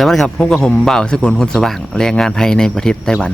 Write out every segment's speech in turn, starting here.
สวัสดีครับพบกับผมบ่าวสกุลคนสว่างแรงงานไทยในประเทศไต้หวัน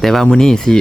แต่ว่ามื้อนี้สิ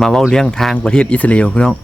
มาเว้าเรื่องทางประเทศอิสราเอลพี่น้อง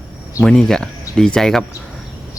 มื้อนี้ก็ดีใจครับ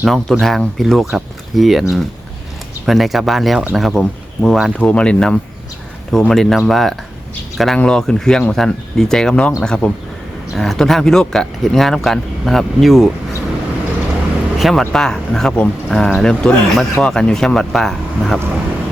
น้องต้นทางพิษโลกครับ ที่อันเพิ่นได้กลับบ้านแล้วนะครับ ผมเมื่อวานโทรมาเล่นนำโทรมาเล่นนำว่ากำลังรอขึ้นเครื่องว่าท่านดีใจกับน้องนะครับ ผมต้นทางพิษโลกก็เห็นงานนํกันนะครับ อยู่ แคมป์วัดป่านะครับ ผมอ่าเริ่มต้นบ้านพ่อกันอยู่แคมป์วัดป่านะครับ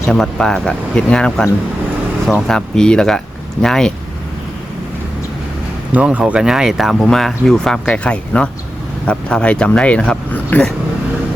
แคมป์วัดป่าก็เฮ็ดงานนำกันสองสามปีแล้วก็ย้ายน้องเขาก็ย้ายตามผมมาอยู่ฟาร์มไก่ไข่เนาะครับถ้าใครจำได้นะครับ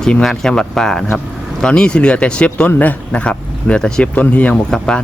ทีมงานแคมป์วัดป่านะครับ ตอนนี้สิเหลือแต่เชฟต้นเด้อนะครับเหลือแต่เชฟต้นที่ยังบ่กลับบ้าน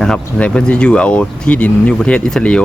นะครับในเพิ่อนสิอยู่เอาที่ดินอยู่ประเทศอิสราเอล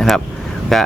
นะครับก็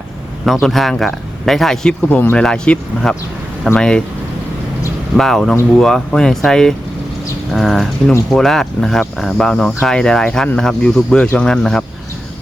น้องต้นทางก็ได้ถ่ายคลิปกับผมหลายๆคลิปนะครับ ทำไมบ่าวน้องบัวพ่อใหญ่ไส้อ่พี่หนุ่มโคราชนะครับอ่าบ่าวน้องคายหลายๆท่านนะครับยูทูบเบอร์ช่วงนั้นนะครับ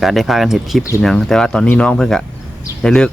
ก็ได้พากันเห็นคลิปเห็นหยังแต่ว่าตอนนี้น้องเพิ่นก็ได้เลิก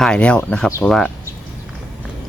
ถ่ายแล้วนะครับ เพราะว่า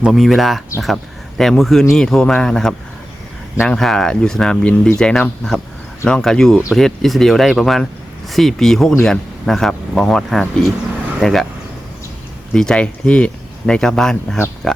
บ่มีเวลานะครับ แต่เมื่อคืนนี้โทรมานะครับนั่งท่าอยู่สนามบินดีใจน้ำนะครับ น้องก็อยู่ประเทศอิสราเอลได้ประมาณ 4 ปี 6 เดือนนะครับบ่ฮอด 5 ปี แต่ก็ดีใจที่ ได้กลับบ้านนะครับก็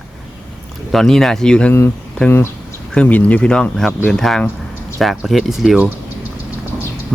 ตอนนี้นะที่อยู่ทั้งทั้งเครื่องบินอยู่พี่น้องนะครับ เดินทางจากประเทศอิสราเอล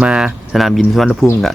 มาสนามบินสุวรรณภูมิก็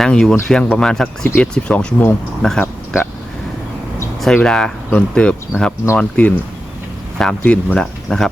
นั่งอยู่บนเครื่องประมาณสัก 11-12 ชั่วโมงนะครับก็ใช้เวลาโดนเติบนะครับ นอนตื่น3ตื่นหมดละนะครับ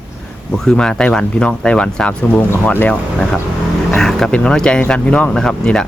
บ่คือมาไต้หวันพี่น้องไต้หวัน3ชั่วโมงก็ฮอดแล้วนะครับอ่าก็เป็นกำลังใจให้กันพี่น้องนะครับนี่แหละ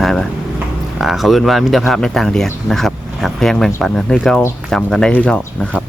อ่าเขาเอื่นว่ามิตรภาพในต่างแดนนะครับ หักแพงแบ่งปันกันให้เก้าจำกันได้ให้เก้านะครับ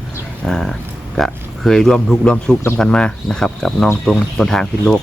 อ่าก็เคยร่วมทุกข์ร่วมสุขนำกันมานะครับ กับน้องตรงต้นทางพิษโลก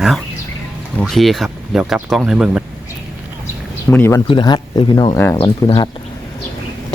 เอาโอเคครับเดี๋ยวกลับกล้องให้เบิ่งมันมื้อนี้วันพฤหัสเอ้พี่น้องอ่าวันพฤหัส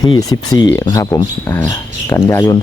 ที่ 14 นะครับผมอ่ากันยายน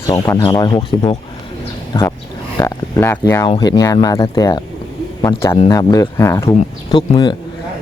2566 นะครับก็ลากยาวเหตุงานมาตั้งแต่วันจันทร์นะครับเลิกหาทุ่มทุกมือ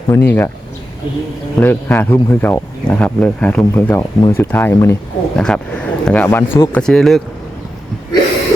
มื้อนี้ก็ เลิกห้าทุ่มคือเก่านะครับเลิกห้าทุ่มคือเก่ามือสุดท้ายมือนี้นะครับแล้วก็วันศุกร์ก็จะได้เลิก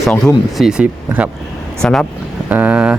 สองทุ่มสี่สิบนะครับสำหรับอ่า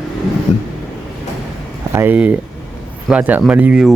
ไอว่าจะมารีวิว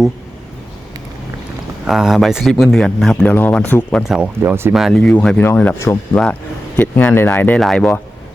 อ่าใบสลิปเงินเดือนนะครับเดี๋ยวรอวันศุกร์วันเสาร์เดี๋ยวสิมารีวิวให้พี่น้องได้รับชมว่าเหตุงานหลายๆ ได้หลายบ่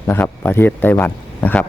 นะครับประเทศไต้หวันนะครับ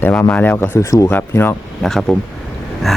แต่ว่ามาแล้วก็สู้ๆครับพี่น้องนะครับผมอ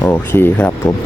โอเคครับผม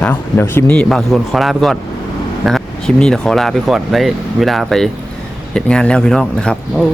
เอาเดี๋ยวคลิปนี้บ่าวทุกคนขอลาไปก่อนนะครับคลิปนี้เดี๋ยวขอลาไปก่อนได้เวลาไปเหตุงานแล้วพี่น้องนะครับโอ้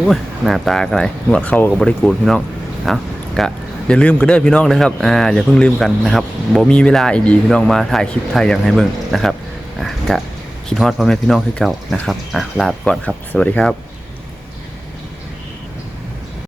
หน้าตากันไหนหนวดเข้ากับบริกูลพี่น้องเอากะอย่าลืมกันเด้อพี่น้องนะครับอ่าอย่าเพิ่งลืมกันนะครับบ่มีเวลาอีกดีพี่น้องมาถ่ายคลิปถ่ายอย่างให้เบิ่งนะครับอะกะคิดฮอดพ่อแม่พี่น้องคือเก่านะครับอะลาไปก่อนครับ สวัสดีครับ